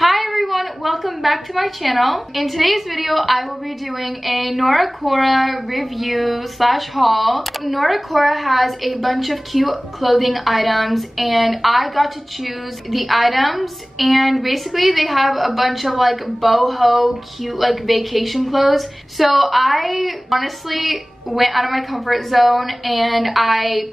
Hi everyone, welcome back to my channel. In today's video, I will be doing a Noracora review slash haul. Noracora has a bunch of cute clothing items and I got to choose the items and basically they have a bunch of like boho cute like vacation clothes. So I honestly went out of my comfort zone and I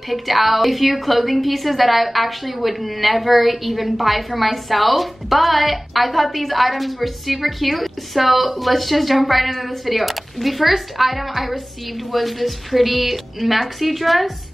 picked out a few clothing pieces that I actually would never even buy for myself. But I thought these items were super cute. So let's just jump right into this video. The first item I received was this pretty maxi dress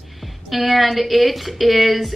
and it is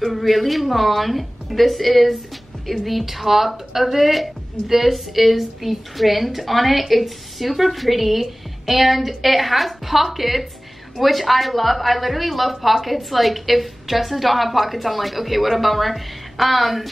really long. This is the top of it. This is the print on it. It's super pretty and it has pockets which I love. I literally love pockets. Like if dresses don't have pockets, I'm like, okay, what a bummer. Um,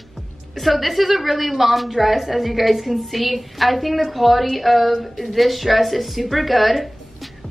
so this is a really long dress, as you guys can see. I think the quality of this dress is super good.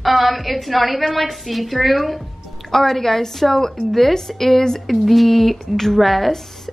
Um, it's not even like see-through. Alrighty guys, so this is the dress.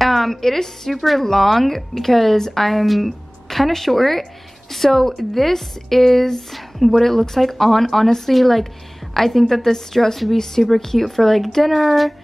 Um, it is super long because I'm kind of short so this is what it looks like on. Honestly, like, I think that this dress would be super cute for like dinner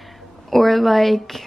or like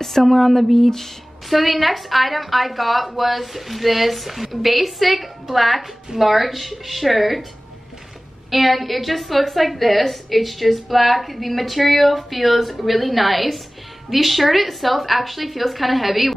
somewhere on the beach. So the next item I got was this basic black large shirt. And it just looks like this. It's just black. The material feels really nice. The shirt itself actually feels kind of heavy.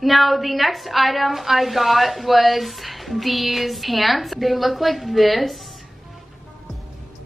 Now the next item I got was these pants. They look like this.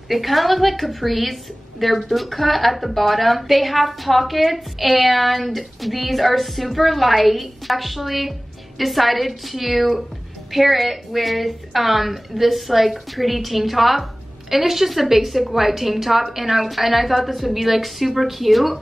They kind of look like capris. They're boot cut at the bottom. They have pockets and these are super light. Actually decided to pair it with um, this like pretty tank top and it's just a basic white tank top and I, and I thought this would be like super cute.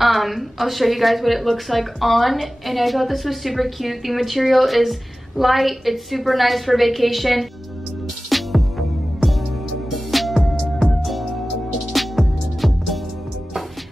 Um, I'll show you guys what it looks like on and I thought this was super cute. The material is light, it's super nice for vacation.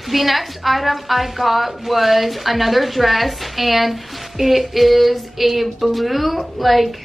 The next item I got was another dress and it is a blue like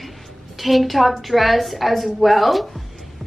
tank top dress as well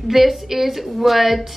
this is what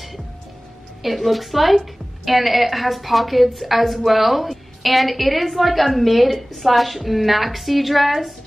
it looks like and it has pockets as well and it is like a mid slash maxi dress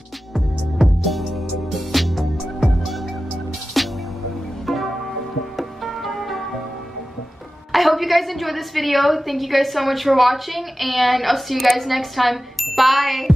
I hope you guys enjoyed this video. Thank you guys so much for watching and I'll see you guys next time. Bye!